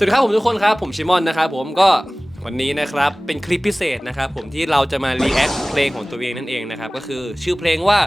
สวัสดีครับผมทุกคนครับ ผมชิมอนนะครับผมก็วันนี้นะครับเป็นคลิปพิเศษนะครับผมที่เราจะมารีแอคเพลงของตัวเองนั่นเองนะครับก็คือชื่อเพลงว่า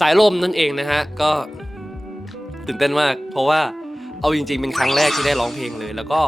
สายลมนั่นเองนะฮะก็ตื่นเต้นมาก เพราะว่าเอาจริง ๆ เป็นครั้งแรกที่ได้ร้องเพลงเลย แล้วก็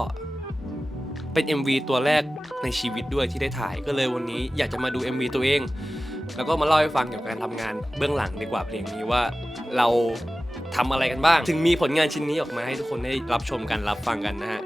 เป็น MV ตัวแรกในชีวิตด้วยที่ได้ถ่ายก็เลยวันนี้อยากจะมาดู MV ตัวเอง แล้วก็มาเล่าให้ฟังเกี่ยวกับการทำงานเบื้องหลังดีกว่าเพลงนี้ว่าเราทำอะไรกันบ้าง ถึงมีผลงานชิ้นนี้ออกมาให้ทุกคนได้รับชมกันรับฟังกันนะฮะ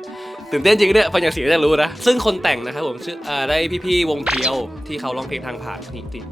ตื่นเต้นจริงเนี่ยฟังอย่างเสียงจะรู้นะ ซึ่งคนแต่งนะครับผมชื่ออ่อได้พี่ๆวงเพียวที่เขาร้องเพลงทางผ่านนี่ติด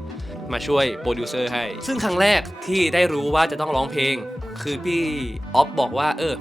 มาช่วยโปรดิวเซอร์ให้ ซึ่งครั้งแรกที่ได้รู้ว่าจะต้องร้องเพลง คือพี่ออฟบอกว่า เออ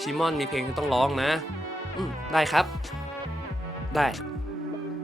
ชิมอนมีเพลงที่ต้องร้องนะอืมได้ครับ ได้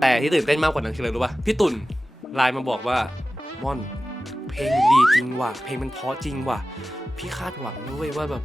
แต่ที่ตื่นเต้นมากกว่านั้นคืออะไรรู้ป่ะพี่ตุ่นไลน์มาบอกว่ามอน เพลงมันดีจริงว่ะ เพลงมันเพราะจริงว่ะ พี่คาดหวังด้วยว่าแบบ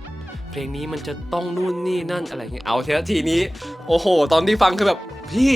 เพลงนี้มันจะต้องนู่นนี่นั่นอะไรเงี้ย เอาเทนาทีนี้ โอ้โห ตอนที่ฟังคือแบบพี่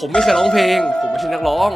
ผมไม่เคยร้องเพลง ผมไม่ใช่นักร้อง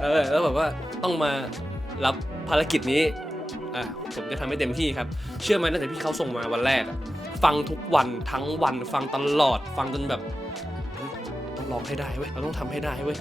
เออ แล้วแบบว่าต้องมารับภารกิจนี้ อะ ผมจะทำให้เต็มที่ครับ เชื่อไหมตั้งแต่พี่เขาส่งมาวันแรก ฟังทุกวันทั้งวัน ฟังตลอด ฟังจนแบบ ต้องร้องให้ได้เว้ยเราต้องทำให้ได้เว้ย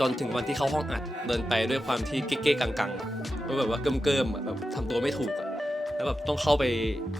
จนถึงวันที่เข้าห้องอัดเดินไปด้วยความที่เก๊ๆกังๆก็แบบว่าเกิมๆอแบบทำตัวไม่ถูกอะแล้วแบบต้องเข้าไป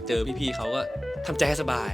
เจอพี่ๆเขาก็ทำใจให้สบาย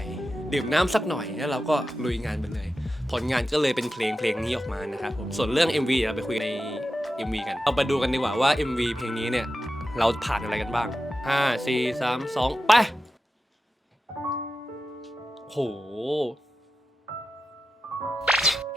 ดื่มน้ำสักหน่อยแล้วเราก็ลุยงานไปเลย ผลงานก็เลยเป็นเพลงเพลงนี้ออกมานะครับผมส่วนเรื่อง MV เดี๋ยวเราไปคุยใน MV กันเราไปดูกันดีกว่าว่า MV เพลงนี้เนี่ยเราผ่านอะไรกันบ้าง 5 4 3 2 ไปโห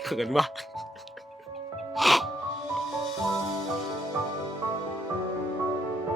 เขินว่ะ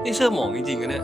นี่เสื้อหมองจริงๆนะเนี่ย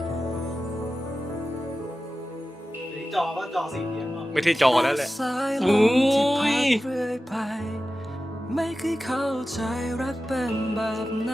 จอก็จอสี่เหลี่ยมอะไม่ใช่จอแล้วแหละสายโอ้ลมที่พัยดเรื่อยไปไม่เคยเข้าใจรักเป็นแบบไหน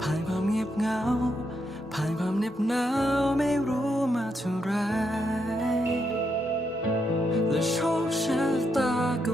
ผ่านความเงียบเหงา ผ่านความเหน็บหนาวไม่รู้มาเท่าไร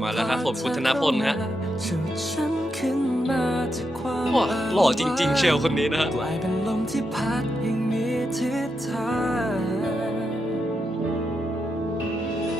มาแล้วครับผมคุณธนพลฮะฉุดฉันขึ้นมาจากความว้าหล่อจริง ๆ เชลคนนี้นะฮะกลายเป็นลมที่พัดยังมีทิศทาง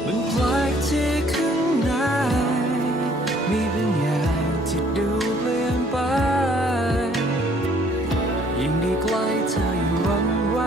มันแปลกที่ข้างในมีบางอย่างที่ดูเปลี่ยนไป ยิ่งได้ใกล้เธอยิ่งหวันไหว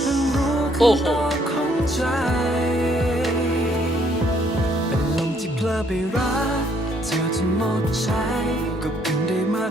เพิ่งรู้โอ้โห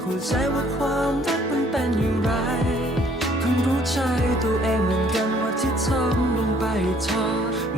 เข้าใจว่าความรักมันเป็นอย่างไร เพิ่งรู้ใจตัวเองเหมือนกันว่าที่ทำลงไปเธอ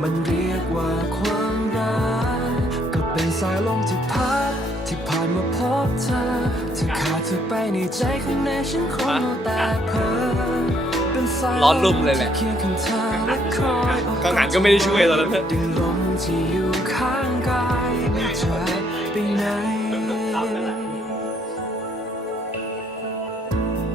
มันเรียกว่าความรัก ก็เป็นสายลมที่พัดที่ผ่านมาพบเธอถึงขาดเธอไปในใจข้างในฉันคงเอาแต่เพ้อเป็นสายร้อนรุ่มเลยแหละที่เคียงข้างเธอและคอยโอกาสกังหันก็ไม่ได้ช่วยตอนนั้นนะดึงลมที่อยู่ข้าง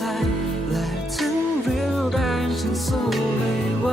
ใส่และถึงเรียวแรงฉันสู้ไม่ไหว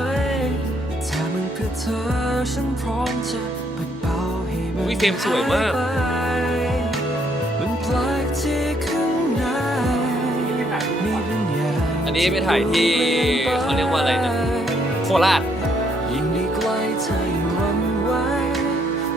ถ้ามันเพื่อเธอฉันพร้อมจะปัดเป่าให้มันอุ๊ยเฟรมสวยมากหไปมันแปลกที่ข้างในมีบางอย่างอันนี้ไปถ่ายที่เขาเรียกว่าอะไรนะโคราชยิ่งได้ใกล้เธอยิ่งหวันไหว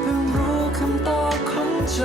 เพิ่งรู้คำตอบของใจ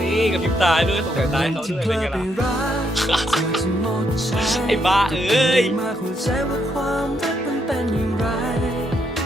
นี่กับพริบตาด้วยส่งสายตาให้เขาที่ด้วยเพเป็นลไงอไปล่ะ รัก เธอจนหมดใจไอ้บ้าเอ้ยก็พิ่งได้มาเข้าใจว่าความรักมันเป็นอย่างไร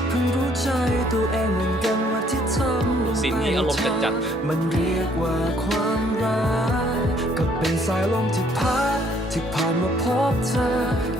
เพิ่งรู้ใจตัวเองเหมือนกันว่าที่ทำลงไปสิ่งนี้อารมณ์จัดมันเรียกว่าความรักก็เป็นสายลมที่พัดที่ผ่านมาพบเธอ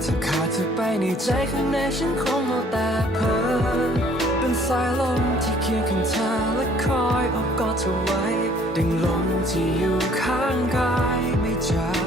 ถ้าขาดเธอไปในใจข้างในฉันคงเอาแต่เพ้อเป็นสายลมที่เคียงข้างเธอและคอยอบกอดเธอไว้ดึงลมที่อยู่ข้างกายไม่จาก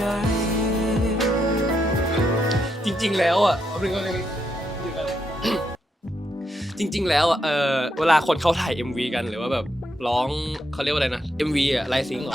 ไหน จริง ๆ แล้วอะเอาเรื่อะไรอยู่กันจริง ๆ แล้วอะเออเวลาคนเขาถ่าย MV กันหรือว่าแบบร้องเขาเรียกว่าอะไรนะ MV อะไลซิงเหรอ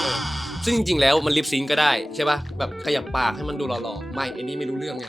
เออซึ่งจริง ๆ แล้วมันลิปซิงก็ได้ใช่ป่ะแบบขยับปากให้มันดูหล่อๆไม่ไอ้นี่ไม่รู้เรื่องไง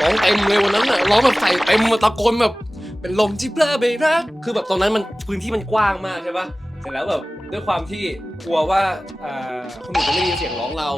ร้องเต็มเลยวันนั้นอะร้องแบบใส่เต็มตะโกนแบบเป็นลมที่เพลอไปรักคือแบบตรงนั้นมันพื้นที่มันกว้างมากใช่ป่ะเสร็จแล้วแบบ ด้วยความที่กลัวว่าอ่าคนอื่นจะไม่ได้ยินเสียงร้องเรา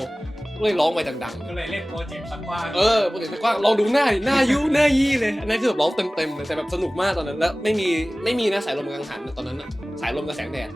ก็เลยร้องไปดัง ก็เลยเล่นโปรเจกต์สักว่าๆ เออปกติจะกว้างลองดูหน้าดิหน้ายุหน้ายี่เลยอันนั้นคือแบบร้องเต็มๆเลยแต่แบบสนุกมากตอนนั้นแล้วไม่มีไม่มีนะสายลมกังหันตอนนั้นอะสายลมกับแสงแดด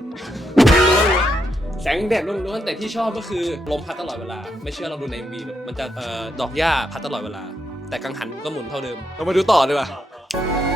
แสงแดดล้วนๆแต่ที่ชอบก็คือลมพัดตลอดเวลา ไม่เชื่อเราดูใน MV มันจะเอ่อดอกหญ้าพัดตลอดเวลา แต่กังหันก็หมุนเท่าเดิม เรามาดูต่อดีกว่า ต่อต่อ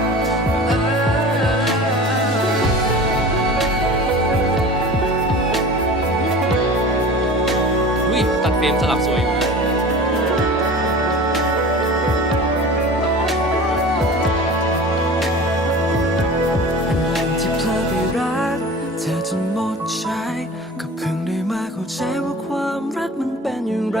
เป็นอย่างไร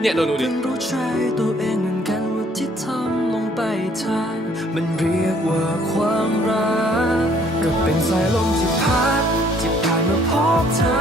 เนี่ยดูดูดิเพิ่งรู้ใจตัวเองเหมือนกันว่าที่ทำลงไปทางมันเรียกว่าความรักก็เป็นสายลมที่พัดที่ผ่านมาพบเธอ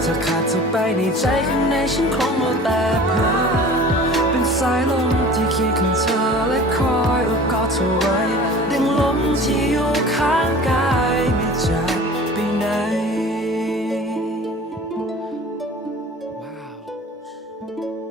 เธอขาดเธอไปในใจข้างในฉันคงหมดแต่เพ้อ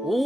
อ้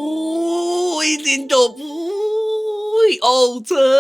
ยจินจบอุ้ยโอ้เธอ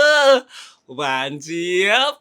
หวานเจี๊ยบ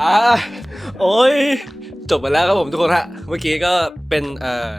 อะโอ้ยจบไปแล้วครับผมทุกคนฮะ เมื่อกี้ก็เป็นเอ่อ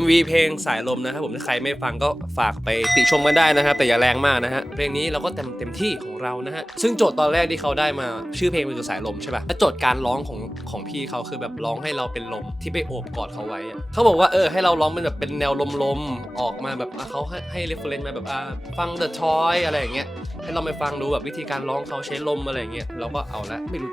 MV เพลงสายลมนะครับผมถ้าใครไม่ฟังก็ฝากไปติชมกันได้นะครับแต่อย่าแรงมากนะฮะเพลงนี้เราก็เต็มเต็มที่ของเรานะฮะซึ่งโจทย์ตอนแรกที่เขาได้มาชื่อเพลงมันคือสายลมใช่ป่ะแล้วโจทย์การร้องของของพี่เขาคือแบบร้องให้เราเป็นลมที่ไปโอบกอดเขาไว้อะเขาบอกว่าเออให้เราร้องเป็นแบบเป็นแนวลมๆออกมาแบบอะเขาให้ให้เรฟเฟรนซ์มาแบบอ่าฟัง The Toy อะไรอย่างเงี้ยให้เราไปฟังดูแบบวิธีการร้องเขาใช้ลมอะไรอย่างเงี้ยเราก็เอาละไม่รู้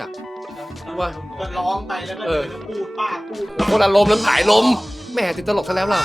จักว่าก็ร้องไปแล้วก็เอเดิอนแล้วพูดป้าดพูดคนอารมณ์นั้นผายลม แหม่ติดตลกซะแล้วล่ะ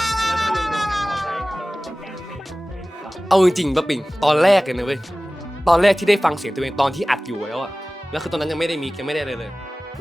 เลยเอาจเอาจริงๆปะปิงตอนแรกเลยนะเว้ยตอนแรกที่ได้ฟังเสียงตัวเองตอนที่อัดอยู่แล้วอะแล้วคือตอนนั้นยังไม่ได้มียังไม่ได้เลยเลย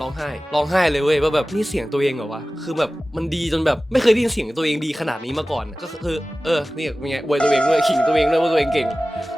ร้องไห้ร้องไห้เลยเว้ยว่าแบบนี่เสียงตัวเองเหรอวะคือแบบมันดีจนแบบไม่เคยได้ยินเสียงตัวเองดีขนาดนี้มาก่อนก็คือเออนี่เป็นไงอวยตัวเองด้วยขิงตัวเองด้วยว่าตัวเองเก่ง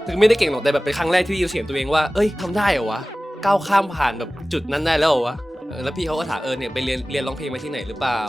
คือไม่ได้เก่งหรอกแต่แบบเป็นครั้งแรกที่ได้ยินเสียงตัวเองว่าเอ้ยทำได้เหรอวะก้าวข้ามผ่านแบบจุดนั้นได้แล้วเหรอวะแล้วพี่เขาก็ถามเออเนี่ยไปเรียนเรียนร้องเพลงมาที่ไหนหรือเปล่า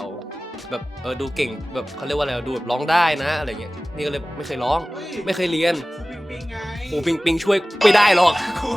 แบบเออดูเก่งแบบเขาเรียกว่าอะไรดูแบบร้องได้นะอะไรเงี้ยนี่ก็เลยบอกไม่เคยร้องเฮ้ยไม่เคยเรียนครูปิงปิงไงครูปิงปิงช่วยไม่ได้หรอกครู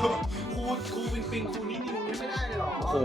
ครูครูปิงปิงครูนิดนิวนี่ไม่ได้เลยเหรอโอ้โห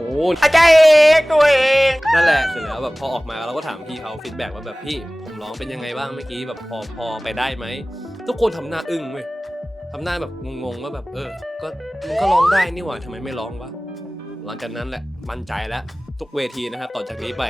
อาจารย์เอกตัวเองนั่นแหละเสร็จแล้วแบบพอออกมาเราก็ถามพี่เขาฟีดแบ็กว่าแบบพี่ผมร้องเป็นยังไงบ้างเมื่อกี้แบบพอพอไปได้ไหมทุกคนทำหน้าอึ้งเว้ยทำหน้าแบบงงๆว่าแบบเออ ก็มันก็ร้องได้นี่หว่าทำไมไม่ร้องวะหลังจากนั้นแหละมั่นใจแล้วทุกเวทีนะครับต่อจากนี้ไป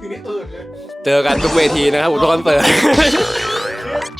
คือนี่ตื่นเลยเจอกันทุกเวทีนะครับผมทุกคอนเสิร์ต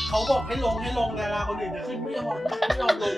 เขาบอกให้ลงให้ลงดาราคนอื่นจะขึ้นไม่ยอมไม่ยอมลง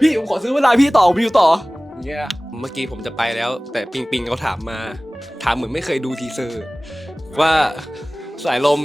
พี่ผมขอซื้อเวลาพี่ต่อวิวต่ออย่างเงี้ยเมื่อกี้ผมจะไปแล้ว แต่ปิงปิงเขาถามมา ถามเหมือนไม่เคยดูทีเซอร์ ว่าสายลม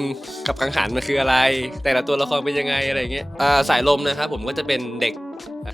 กับกังหันมันคืออะไร แต่ละตัวละครเป็นยังไงอะไรเงี้ยอ่าสายลมนะครับผมก็จะเป็นเด็ก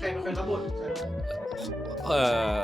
ใครเป็นคนรับบทเอ่อ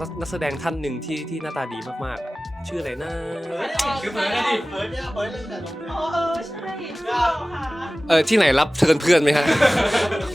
นักนักแสดงท่านหนึ่งที่ที่หน้าตาดีมากๆอะ ชื่ออะไรนะเฟิร์สคือเฟิร์สนะดิเฟิร์สเนี่ยเฟิร์สเล่นแต่ลงเลยอ๋อเออใช่เราค่ะเออที่ไหนรับเชิญเพื่อนไหมฮะ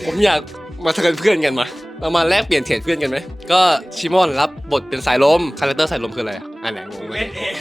ผมอยากมาเชิญเพื่อนกันมาเรามาแลกเปลี่ยนเทรดเพื่อนกันไหมก็ชิมอนรับบทเป็นสายลมคาแรคเตอร์สายลมคืออะไรอะอ่านไหนงงไหมเล่นเอง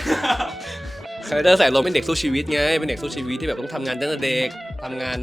คาแรคเตอร์สายลมเป็นเด็กสู้ชีวิตไงเป็นเด็กสู้ชีวิตที่แบบต้องทำงานตั้งแต่เด็กทำงาน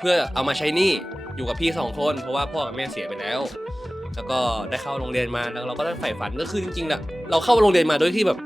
เพื่อเอามาใช้หนี้อยู่กับพี่สองคน เพราะว่าพ่อกับแม่เสียไปแล้ว แล้วก็ได้เข้าโรงเรียนมาแล้วเราก็ได้ใฝ่ฝันก็คือจริงๆน่ะ เราเข้าโรงเรียนมาโดยที่แบบ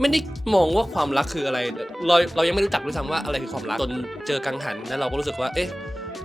ไม่ได้มองว่าความรักคืออะไร เราเรายังไม่รู้จักด้วยซ้ำว่าอะไรคือความรักจนเจอกังหันแล้วเราก็รู้สึกว่า เอ๊ะ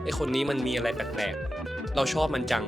ไอคนนี้มันมีอะไรแปลกๆเราชอบมันจัง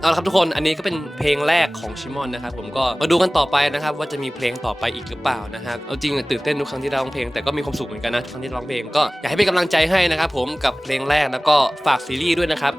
เอาละครับทุกคนอันนี้ก็เป็นเพลงแรกของชิมอนนะครับผมก็มาดูกันต่อไปนะครับ ว่าจะมีเพลงต่อไปอีกหรือเปล่านะครับเอาจริงตื่นเต้นทุกครั้งที่ร้องเพลงแต่ก็มีความสุขเหมือนกันนะทุกครั้งที่ร้องเพลงก็อยากให้เป็นกำลังใจให้นะครับผมกับเพลงแรกแล้วก็ฝากซีรีส์ด้วยนะครับ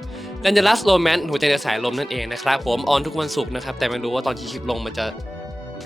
ดันเจลัสโรแมนต์หัวใจในสายลมนั่นเองนะครับผมออนทุกวันศุกร์นะครับแต่ไม่รู้ว่าตอนที่คลิปลงมันจะ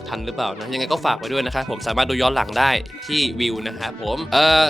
ทันหรือเปล่านะยังไงก็ฝากไว้ด้วยนะครับผมสามารถดูย้อนหลังได้ที่วิวนะครับผมเออ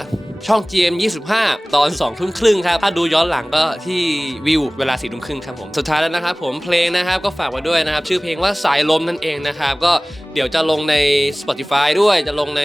ช่อง GM 25 ตอน2ทุ่มครึ่งครับ ถ้าดูย้อนหลังก็ที่วิวเวลา4ทุ่มครึ่งครับผม สุดท้ายแล้วนะครับผมเพลงนะครับก็ฝากไว้ด้วยนะครับ ชื่อเพลงว่าสายลมนั่นเองนะครับก็เดี๋ยวจะลงใน Spotify ด้วยจะลงใน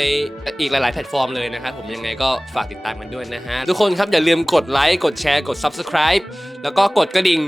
อีกหลาย ๆ แพลตฟอร์มเลยนะครับผมยังไงก็ฝากติดตามกันด้วยนะฮะทุกคนครับอย่าลืมกดไลค์กดแชร์กด Subscribe แล้วก็กดกระดิ่ง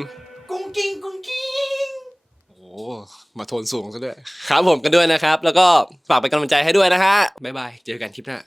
กุ้งกิ้งกุ้งกิ้งโอ้โหมาโทนสูงซะด้วยครับผมกันด้วยนะครับ แล้วก็ฝากเป็นกำลังใจให้ด้วยนะฮะบ๊ายบายเจอกันคลิปหน้า